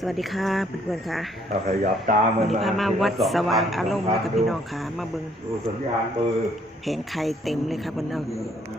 สวัสดีค่ะเพื่อนๆค่ะถ้าขยับตามมัวันนนี้พามาวัดสว่างอารมณ์แล้วกับพี่น้องค่ะมาเบิงดูสัญญาณมือแผงไข่เต็มเลยค่ะบนเอา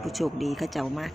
ผู้โชคดีเขาเจ้ามา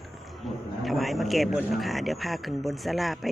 ถวายมาแก้บนเนาะคะเดี๋ยวพาขึ้นบนศาลาไป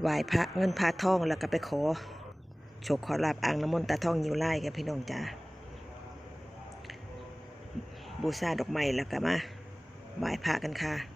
ไหว้พระเงินพระทองแล้วก็ไปขอโชคขอลาบอ่างน้ำมนต์ตาทองยิวไล่กับพี่น้องจ้าบูชาดอกไม้แล้วก็มาไหว้พระกันค่ะวันนี้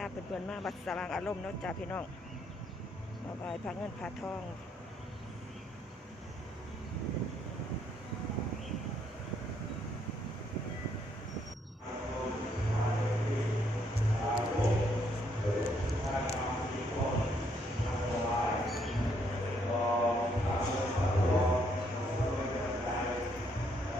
พาเพื่อนๆมาวัดสว่างอารมณ์เนาะจ้าพี่น้องมาไหว้พระเงินพระทอง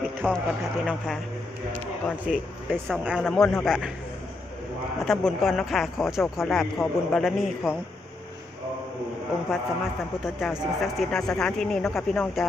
ปิดทองก่อนค่ะพี่น้องค่ะ ก่อนสิไปส่องอ่างน้ำมนต์เขากะมาทำบุญก่อนเนาะค่ะ ขอโชคขอลาบขอบุญบารมีขององค์พระสัมมาสัมพุทธเจ้าสิ่งศักดิ์สิทธิ์ณสถานที่นี้เนาะค่ะพี่น้องจ้า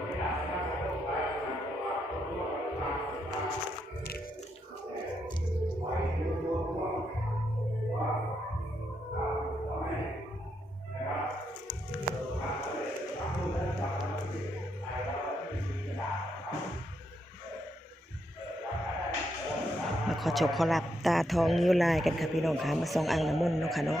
ขอโชคขอลาบตาทองนิ้วลายกันค่ะพี่น้องค่ะมาส่องอ่างน้ำมนต์เนาะค่ะเนาะ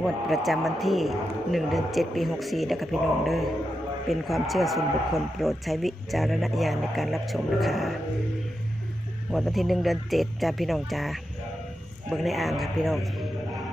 งวดประจำวันที่ 1 เดือน 7 ปี 64เด้อค่ะพี่น้องเด้อเป็นความเชื่อส่วนบุคคลโปรดใช้วิจารณญาณในการรับชมนะคะงวดวันที่ 1 เดือน 7จ้าพี่น้องจ้าเบิ่งในอ่างค่ะพี่น้อง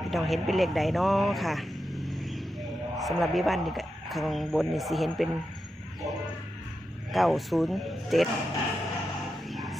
พี่น้องเห็นเป็นเลขใดเนาะค่ะสำหรับวิวันนี่ก็ข้างบนนี่สิเห็นเป็น 907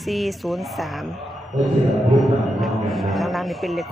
403ข้างล่างนี่เป็นเลข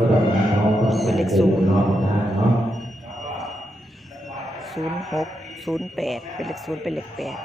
เป็นเลขศูนย์ศูนย์หกศูนย์แปดเป็นเลขศูนย์เป็นเลขแปด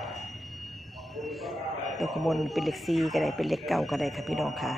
ตัวขบวนเป็นเลขสี่ก็ได้เป็นเลขเก้าก็ได้ค่ะพี่น้องค่ะ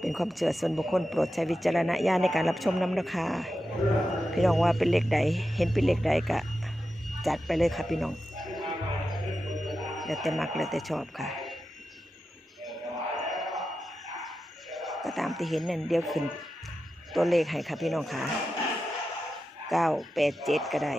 เป็นความเชื่อส่วนบุคคลโปรดใช้วิจารณญาณในการรับชมน้ำนะคะ พี่น้องว่าเป็นเลขใดเห็นเป็นเลขใดก็จัดไปเลยค่ะพี่น้องแล้วแต่มักแล้วแต่ชอบค่ะ ที่เห็นนั่นเดียวขึ้น ตัวเลขให้ค่ะพี่น้องค่ะ987ก็ได้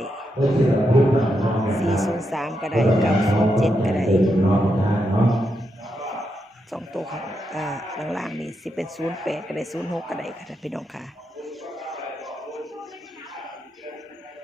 403ก็ได้907ก็ได้สองตัวค่ะอ่าล่างๆนี่สิเป็น08ก็ได้06ก็ได้ค่ะพี่น้องค่ะ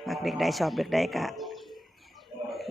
มักเด็กใดชอบเด็กใดก็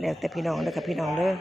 แล้วแต่พี่น้องเลยค่ะพี่น้องเด้อ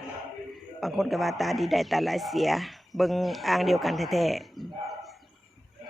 บางคนก็ว่าตาดีได้ตาลายเสีย เบิงอ่างเดียวกันแท้ๆ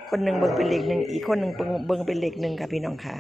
คนหนึ่งเบิ่งเป็นเลขหนึ่งอีกคนหนึ่งเบิ่งเบิ่งเป็นเลขหนึ่งค่ะพี่น้องค่ะ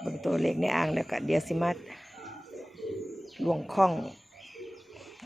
เบิ่งตัวเลขในอ่างแล้วก็เดี๋ยวสิมาหลวงข้อง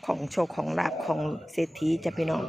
ของโชคของลาบของเศรษฐีจ้ะพี่น้อง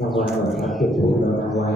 รางวัลอะไรครับจุดทูบแล้วรางวัล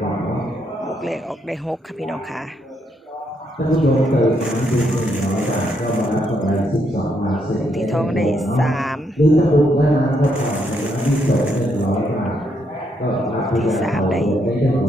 หวังว่าบวกเลขออกได้หกค่ะพี่น้องค่ะ ท่านผู้ชมเติมน้ำดูหนึ่งร้อยบาทก็มารับกำไรสิบสองบาทสิบที่ทองได้สามหรือถ้าบุญและน้ำก็ผ่อนในร้านที่สองหนึ่งร้อยบาทก็มาที่สามได้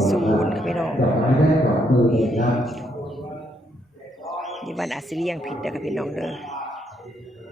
ศูนย์ค่ะพี่น้องดอกไม้ได้ดอกมือเองครับยี่บันอาจสิเลียงผิดเด้อค่ะพี่น้องเด้อ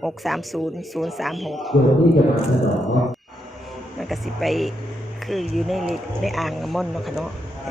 หกสามศูนย์ศูนย์สามหกโดยที่จะมาสนองว่ามันก็สิไปคืออยู่ในเลขในอ่างน้ำมนต์เนาะค่ะเนาะ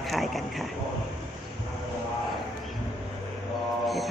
คล้ายๆกันค่ะ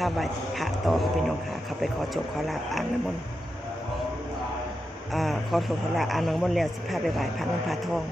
ในภาพไหว้พระต่อค่ะพี่น้องค่ะเขาไปขอโชคขอลาบอ่างน้ำมนต์อ่าขอโชคขอลาบอ่างน้ำมนต์แล้วสิพาไปไหว้พระเงินพระทอง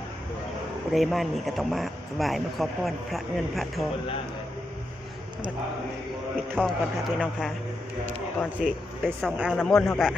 ผู้ใดมานี่ก็ต้องมาไหว้มาขอพรพระเงินพระทองปิดทองก่อนค่ะพี่น้องค่ะก่อนสิไปส่องอ่างน้ำมนต์เขาก็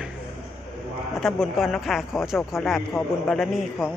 มาทำบุญก่อนเนาะค่ะ ขอโชคขอลาบขอบุญบารมีของ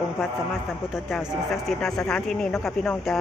องค์พระสัมมาสัมพุทธเจ้าสิ่งศักดิ์สิทธิ์ณสถานที่นี้เนาะค่ะพี่น้องจ้า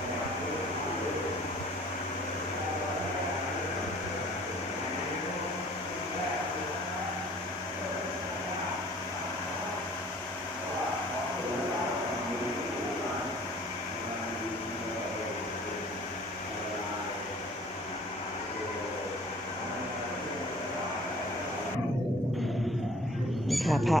ค่ะพระ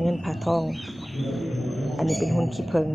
เงินพระทอง อันนี้เป็นหุ่นขี้เพิง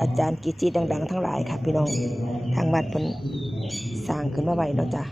อาจารย์กิจิดัง ๆ ทั้งหลายค่ะ พี่น้องทางวัดเพิ่นสร้างขึ้นมาไว้เนาะจ้ะ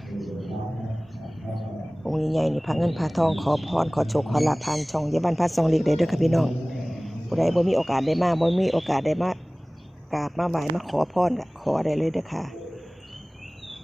องค์ใหญ่ๆนี่พระเงินพระทองขอพรขอโชคขอลาภผ่านช่องเยาบันพระสองเล็กได้เด้วยค่ะพี่น้องผู้ใดบ่มีโอกาสได้มาบ่มีโอกาสได้มากราบมาไหว้มาขอพรก็ขอได้เลยเด้อค่ะ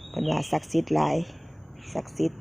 เพิ่นว่าศักดิ์สิทธิ์หลายศักดิ์สิทธิ์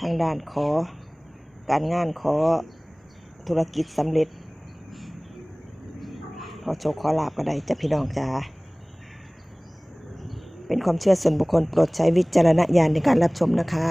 ทางด้านขอ การงานขอธุรกิจสำเร็จ ขอโชคขอลาบก็ได้จ้ะพี่น้องจ้าเป็นความเชื่อส่วนบุคคลโปรดใช้วิจารณญาณในการรับชมนะคะ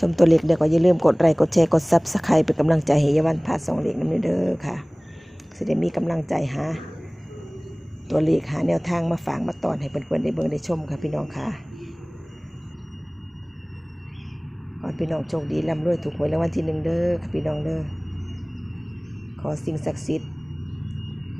ชมตัวเลขเดี๋ยวก็อย่าลืมกดไลค์กดแชร์กดซับสไครป์เป็นกำลังใจให้ยวันพาสองเลขน้ำเด้อค่ะจะได้มีกำลังใจหาตัวเลขหาแนวทางมาฝากมาตอนให้เพื่อนๆได้เบิ่งได้ชมค่ะพี่น้องค่ะ ขอให้ พี่น้องโชคดีร่ำรวยถูกหวยรางวัลที่หนึ่งเด้อค่ะพี่น้องเด้อขอสิ่งศักดิ์สิทธิ์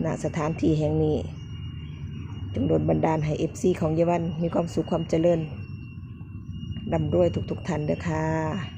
ณสถานที่แห่งนี้ จงโดนบันดาลให้เอฟซีของเยาวันมีความสุขความเจริญร่ำรวยทุกๆท่านเด้อค่ะ